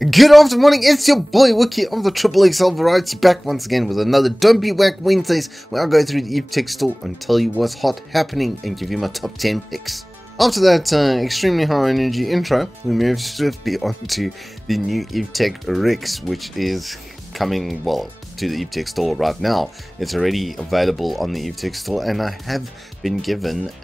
Good afternoon, it's your boy Wookie of the Triple XL Variety back once again with another Don't Be Whack Wednesdays where I'll go through the Tech store and tell you what's hot happening and give you my top 10 picks. After that uh, extremely high energy intro, we move swiftly onto the new Tech Rix which is coming, well, to the EveTech store right now. It's already available on the EveTech store and I have been given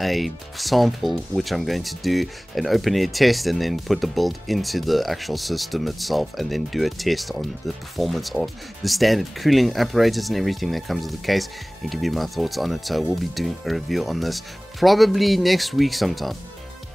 a sample which I'm going to do an open air test and then put the build into the actual system itself and then do a test on the performance of the standard cooling apparatus and everything that comes with the case and give you my thoughts on it. So we'll be doing a review on this probably next week sometime.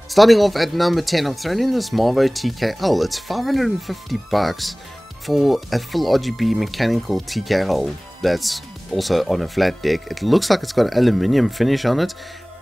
Starting off at number 10, I'm throwing in this Marvo TKL. It's 550 bucks for a full RGB mechanical TKL that's also on a flat deck. It looks like it's got an aluminium finish on it.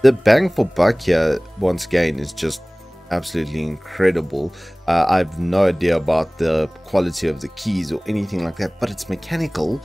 The bang for buck here, once again, is just absolutely incredible. Uh, I have no idea about the quality of the keys or anything like that, but it's mechanical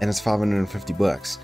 and it's 550 bucks.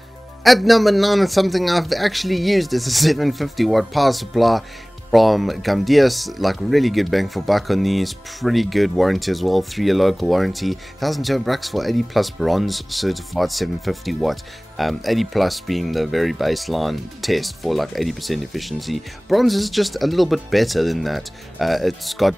At number 9 it's something I've actually used. It's a 750 watt power supply from Gamdias, like really good bang for buck on these, pretty good warranty as well, three year local warranty, 1000 bucks for 80 plus bronze certified 750 watt, um, 80 plus being the very baseline test for like 80% efficiency. Bronze is just a little bit better than that. Uh, it's got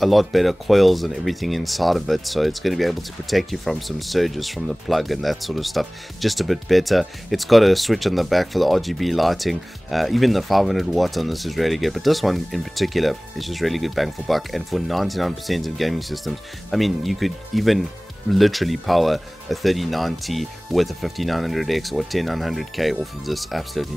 a lot better coils and everything inside of it so it's going to be able to protect you from some surges from the plug and that sort of stuff just a bit better it's got a switch on the back for the RGB lighting uh, even the 500 watt on this is really good but this one in particular is just really good bang for buck and for 99% of gaming systems I mean you could even literally power a 3090 with a 5900X or 10900K off of this, absolutely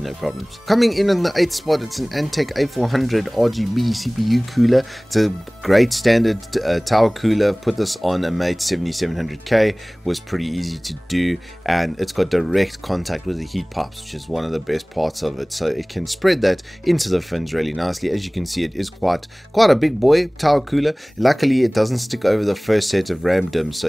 no problems. Coming in on the 8th spot, it's an Antec A400 RGB CPU cooler. It's a great standard uh, tower cooler. Put this on a Mate 7700K, was pretty easy to do, and it's got direct contact with the heat pipes, which is one of the best parts of it. So it can spread that into the fins really nicely. As you can see, it is quite quite a big boy tower cooler. Luckily, it doesn't stick over the first set of RAM DIMMs, so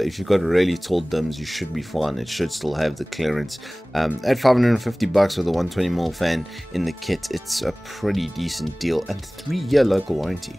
if you've got really tall DIMMs, you should be fine. It should still have the clearance. Um, at 550 bucks with a 120mm fan in the kit, it's a pretty decent deal and three year local warranty.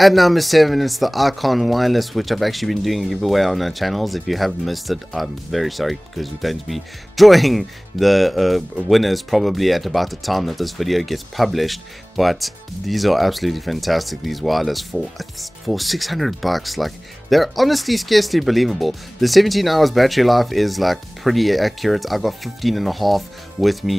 At number 7 it's the IKON Wireless which I've actually been doing a giveaway on our channels. If you have missed it, I'm very sorry because we're going to be drawing the uh, winners probably at about the time that this video gets published. But these are absolutely fantastic, these wireless for, for 600 bucks. Like they're honestly scarcely believable. The 17 hours battery life is like pretty accurate. I got 15 and a half with me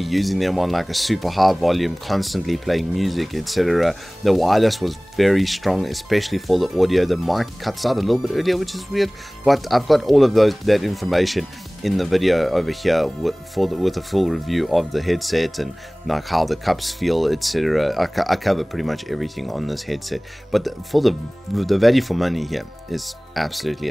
using them on like a super high volume, constantly playing music, etc. The wireless was very strong, especially for the audio. The mic cuts out a little bit earlier, which is weird, but I've got all of those that information in the video over here with, for the, with a full review of the headset and like how the cups feel, etc. I, I, cover pretty much everything on this headset, but the, for the the value for money here is absolutely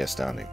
astounding.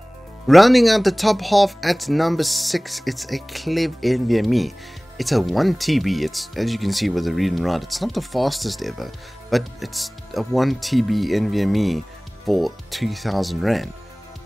Rounding out the top half at number 6, it's a KLEVV NVMe. It's a 1TB, it's as you can see with the read and write, it's not the fastest ever, but it's a 1TB NVMe for 2000 Rand.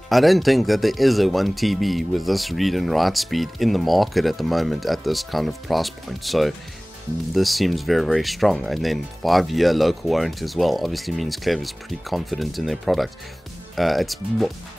I don't think that there is a 1TB with this read and write speed in the market at the moment at this kind of price point, so this seems very very strong. And then five year local warranty as well obviously means KLEVV is pretty confident in their product. Uh, it's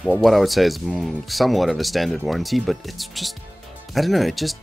what I would say is somewhat of a standard warranty, but it's just, I don't know, it just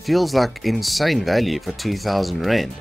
feels like insane value for 2000 Rand.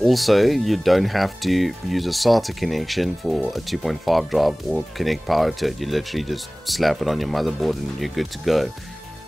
Also, you don't have to use a SATA connection for a 2.5 drive or connect power to it. You literally just slap it on your motherboard and you're good to go.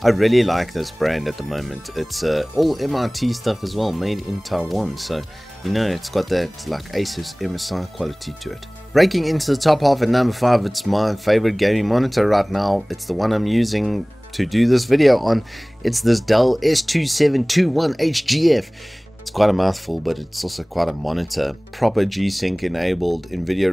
I really like this brand at the moment. It's uh, all MIT stuff as well, made in Taiwan. So, you know, it's got that like Asus MSI quality to it. Breaking into the top half at number 5, it's my favorite gaming monitor right now. It's the one I'm using to do this video on. It's this Dell S2721HGF. It's quite a mouthful, but it's also quite a monitor. Proper G-Sync enabled. NVIDIA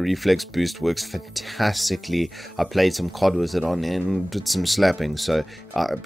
Reflex Boost works fantastically. I played some COD with it on and did some slapping. So I,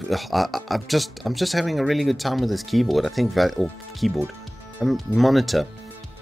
I'm just I'm just having a really good time with this keyboard. I think that or keyboard, um, monitor.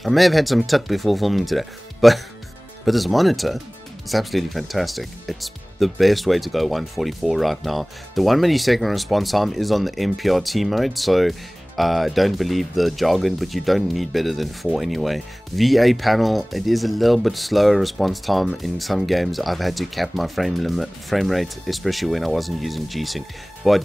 I may have had some tuck before filming today, but but this monitor is absolutely fantastic. It's the best way to go 144 right now. The 1 millisecond response time is on the MPRT mode, so Uh, don't believe the jargon, but you don't need better than 4 anyway. VA panel, it is a little bit slower response time. In some games, I've had to cap my frame limit, frame rate, especially when I wasn't using G-Sync. But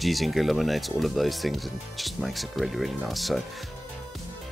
G-Sync eliminates all of those things and just makes it really, really nice. So,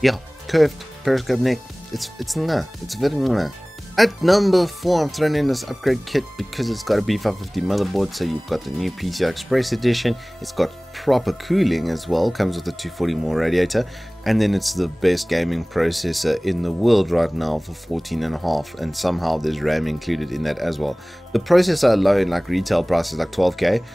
yeah, curved periscope neck. It's it's nah, it's very nah. At number 4, I'm throwing in this upgrade kit because it's got a B550 motherboard, so you've got the new PCI Express edition, it's got proper cooling as well, comes with a 240 more radiator, and then it's the best gaming processor in the world right now for 14 and a half, and somehow there's RAM included in that as well. The processor alone, like retail price is like 12k,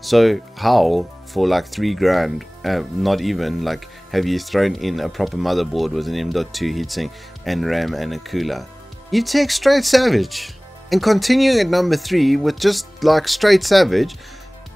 so how for like 3 grand, uh, not even, like have you thrown in a proper motherboard with an M.2 heatsink and RAM and a cooler? You take straight savage and continuing at number three with just like straight savage.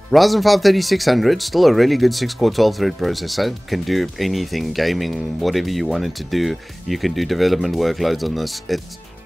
Ryzen 5 3600 still a really good 6 core 12 thread processor. Can do anything gaming whatever you wanted to do. You can do development workloads on this. It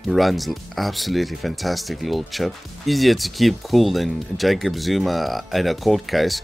runs absolutely fantastic little chip. Easier to keep cool than Jacob Zuma in a court case.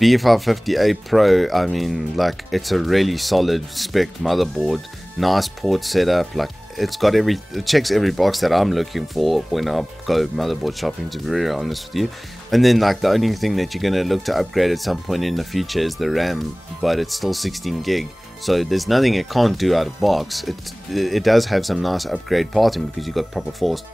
B550A Pro I mean like it's a really solid spec motherboard. Nice port setup like it's got every it checks every box that I'm looking for when I go motherboard shopping to be very honest with you. And then like the only thing that you're going to look to upgrade at some point in the future is the RAM but it's still 16 gig. So there's nothing it can't do out of box. It it does have some nice upgrade parting because you've got proper forced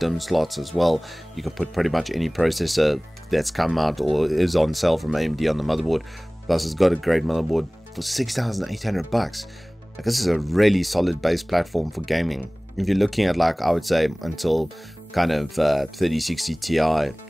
DIMM slots as well. You can put pretty much any processor that's come out or is on sale from AMD on the motherboard. Plus it's got a great motherboard for 6,800 bucks. Like this is a really solid base platform for gaming if you're looking at like I would say until kind of uh, 3060 Ti,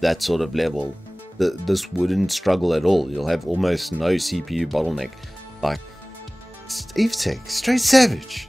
that sort of level, th this wouldn't struggle at all. You'll have almost no CPU bottleneck. Like EveTech, straight savage.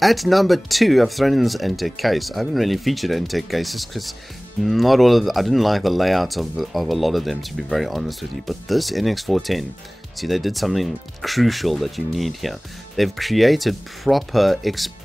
At number two, I've thrown in this Antec case. I haven't really featured Antec cases because not all of the, I didn't like the layouts of, of a lot of them to be very honest with you. But this NX410, see they did something crucial that you need here. They've created proper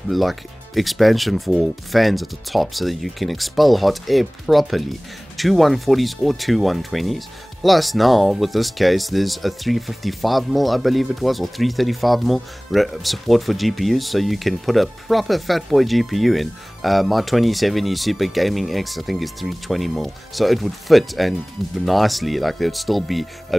like expansion for fans at the top so that you can expel hot air properly. Two 140s or two 120s. Plus now with this case there's a 355mm I believe it was or 335mm support for GPUs so you can put a proper fat boy GPU in. Uh, my 2070 Super Gaming X I think is 320mm so it would fit and nicely like there'd still be a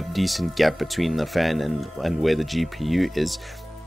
decent gap between the fan and, and where the GPU is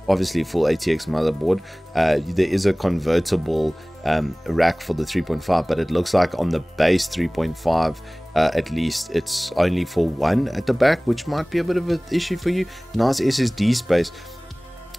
obviously full ATX motherboard. Uh, there is a convertible um, rack for the 3.5, but it looks like on the base 3.5, uh, at least it's only for one at the back, which might be a bit of an issue for you. Nice SSD space.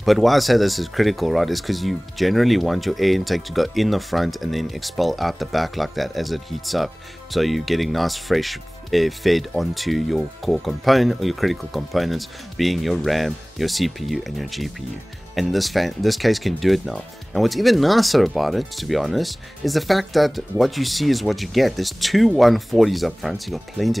But why I say this is critical, right, is because you generally want your air intake to go in the front and then expel out the back like that as it heats up. So you're getting nice fresh air fed onto your core component or your critical components, being your RAM, your CPU, and your GPU. And this fan, this case can do it now. And what's even nicer about it, to be honest, is the fact that what you see is what you get. There's two 140s up front, so you got plenty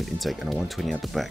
of intake and a 120 at the back.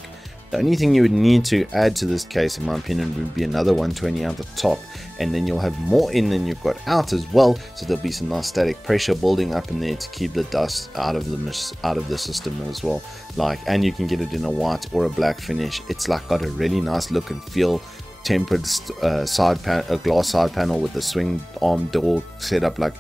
The only thing you would need to add to this case, in my opinion, would be another 120 out the top, and then you'll have more in than you've got out as well. So there'll be some nice static pressure building up in there to keep the dust out of the out of the system as well. Like, and you can get it in a white or a black finish. It's like got a really nice look and feel. Tempered uh, side pan, a glass side panel with the swing arm door setup. Like,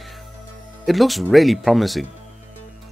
it looks really promising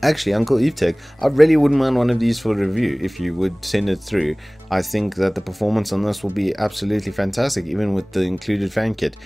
actually uncle EveTech, i really wouldn't mind one of these for review if you would send it through. I think that the performance on this will be absolutely fantastic even with the included fan kit.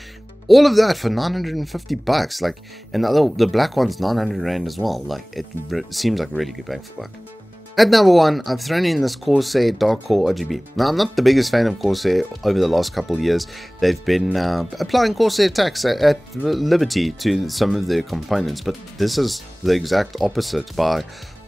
All of that for 950 bucks like and the other the black one's 900 rand as well. Like it seems like a really good bang for buck at number one, I've thrown in this Corsair Dark Core RGB. Now, I'm not the biggest fan of Corsair over the last couple of years. They've been uh, applying Corsair tax at, at Liberty to some of their components, but this is the exact opposite by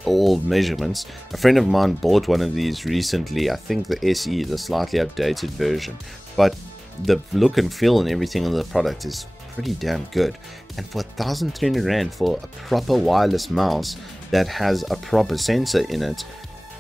all measurements. A friend of mine bought one of these recently, I think the SE, the slightly updated version, but the look and feel and everything on the product is pretty damn good. And for 1300 Rand for a proper wireless mouse that has a proper sensor in it,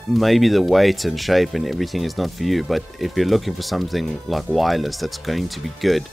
maybe the weight and shape and everything is not for you. But if you're looking for something like wireless that's going to be good,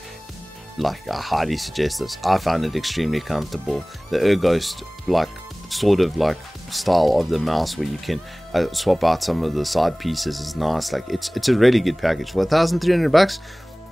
like I highly suggest this. I found it extremely comfortable. The Erghost like sort of like style of the mouse where you can uh, swap out some of the side pieces is nice. Like it's it's a really good package for 1,300 bucks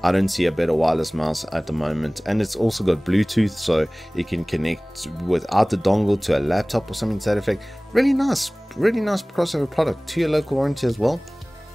I don't see a better wireless mouse at the moment. And it's also got Bluetooth, so it can connect without the dongle to a laptop or something to that effect. Really nice, really nice crossover product. To your local warranty as well.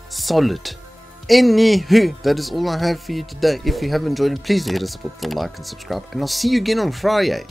Solid. Anywho, that is all I have for you today. If you have enjoyed it, please hit us up with a like and subscribe. And I'll see you again on Friday.